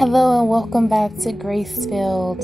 Hello and welcome back to Grace Filled.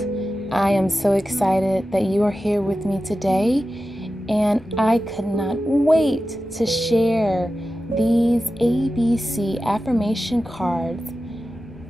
I am so excited that you are here with me today, and I could not wait to share these ABC affirmation cards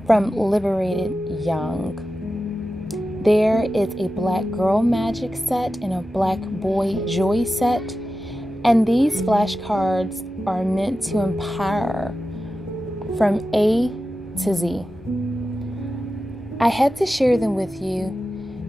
from Liberated Young. There is a black girl magic set and a black boy joy set, and these flashcards are meant to empower from A to Z. I had to share them with you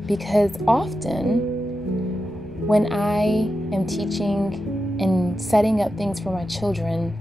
because often when I am teaching and setting up things for my children,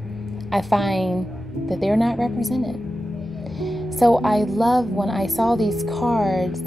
I find that they're not represented. So I love when I saw these cards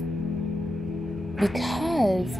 because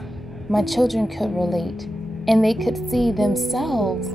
my children could relate and they could see themselves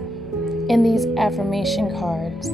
in these affirmation cards.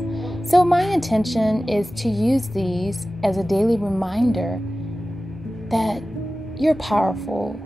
So, my intention is to use these as a daily reminder that you're powerful,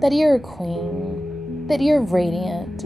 that you're a queen, that you're radiant.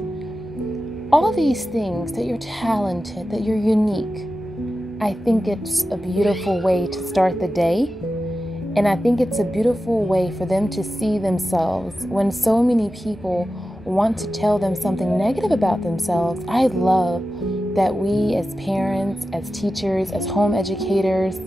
All these things, that you're talented, that you're unique. I think it's a beautiful way to start the day. And I think it's a beautiful way for them to see themselves when so many people want to tell them something negative about themselves. I love that we, as parents, as teachers, as home educators,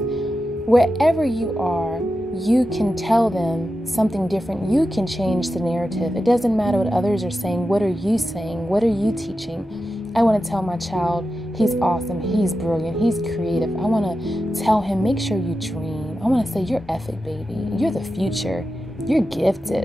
wherever you are, you can tell them something different. You can change the narrative. It doesn't matter what others are saying. What are you saying? What are you teaching? I want to tell my child he's awesome, he's brilliant, he's creative. I want to tell him make sure you dream. I want to say you're epic, baby. You're the future. You're gifted.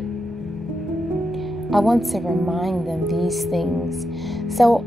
I want to remind them these things. So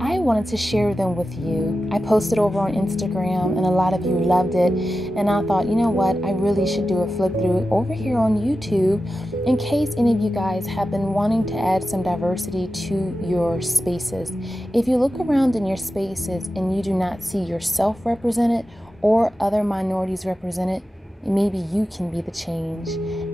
I wanted to share them with you. I posted over on Instagram and a lot of you loved it. And I thought, you know what? I really should do a flip through over here on YouTube in case any of you guys have been wanting to add some diversity to your spaces. If you look around in your spaces and you do not see yourself represented or other minorities represented, maybe you can be the change.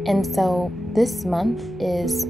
And so this month is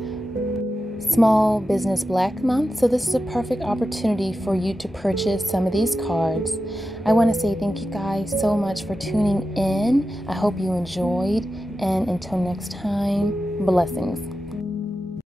Small Business Black Month, so this is a perfect opportunity for you to purchase some of these cards. I want to say thank you guys so much for tuning in. I hope you enjoyed, and until next time, blessings.